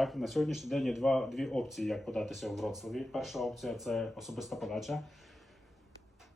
Так, на сьогоднішній день є два, дві опції, як податися у Вроцлаві. Перша опція це особиста подача.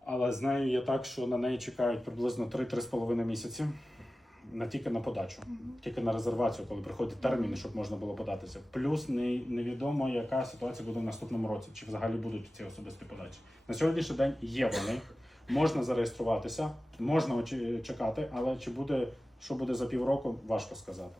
Але з нею є так, що на неї чекають приблизно 3-3,5 місяці на тільки на подачу, тільки на резервацію, коли приходять терміни, щоб можна було податися. Плюс не, невідомо, яка ситуація буде в наступному році, чи взагалі будуть ці особисті подачі. На сьогоднішній день є вони. Можна зареєструватися, можна чекати, але чи буде що буде за півроку, важко сказати.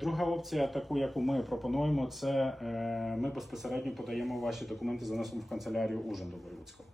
Друга опція, таку, яку ми пропонуємо, це е, ми безпосередньо подаємо ваші документи, заносимо в канцелярію Ужинду Воєвудського.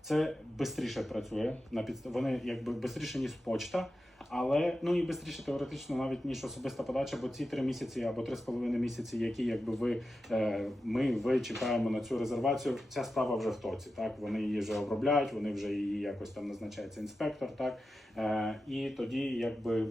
Це швидше працює, на під... вони якби швидше, ніж почта, але ну і швидше теоретично навіть ніж особиста подача, бо ці три місяці або три з половиною місяці, які якби ви е, ми ви чекаємо на цю резервацію. Ця справа вже в тоці. Так вони її вже обробляють, вони вже її якось там назначається інспектор. Так е, і тоді якби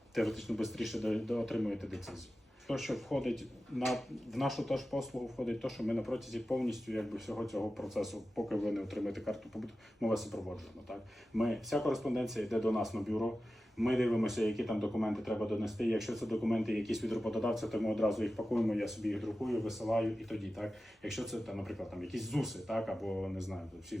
теоретично швидше до, отримуєте децизію. То, що входить на в нашу теж послугу, входить то, що ми на протязі повністю якби всього цього процесу, поки ви не отримаєте карту побуту, ми вас супроводжуємо. Так ми вся кореспонденція йде до нас на бюро. Ми дивимося, які там документи треба донести. Якщо це документи якісь від роботодавця, то ми одразу їх пакуємо. Я собі їх друкую, висилаю і тоді. Так, якщо це там, наприклад, там якісь ЗУСи, так або не знаю, всі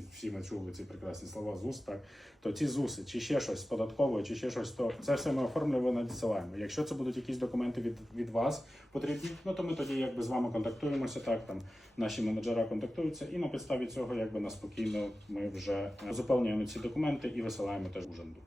всі ми чули ці прекрасні слова ЗУС, так то ці ЗУСи, чи ще щось податкове, чи ще щось, то це все ми оформлюємо, надсилаємо. Якщо це будуть якісь документи від, від вас потрібні, ну то ми тоді якби з вами контактуємося. Так там наші менеджера контактуються, і на підставі цього якби на спокійно ми вже е, заповнюємо ці документи і висилаємо теж ужинду.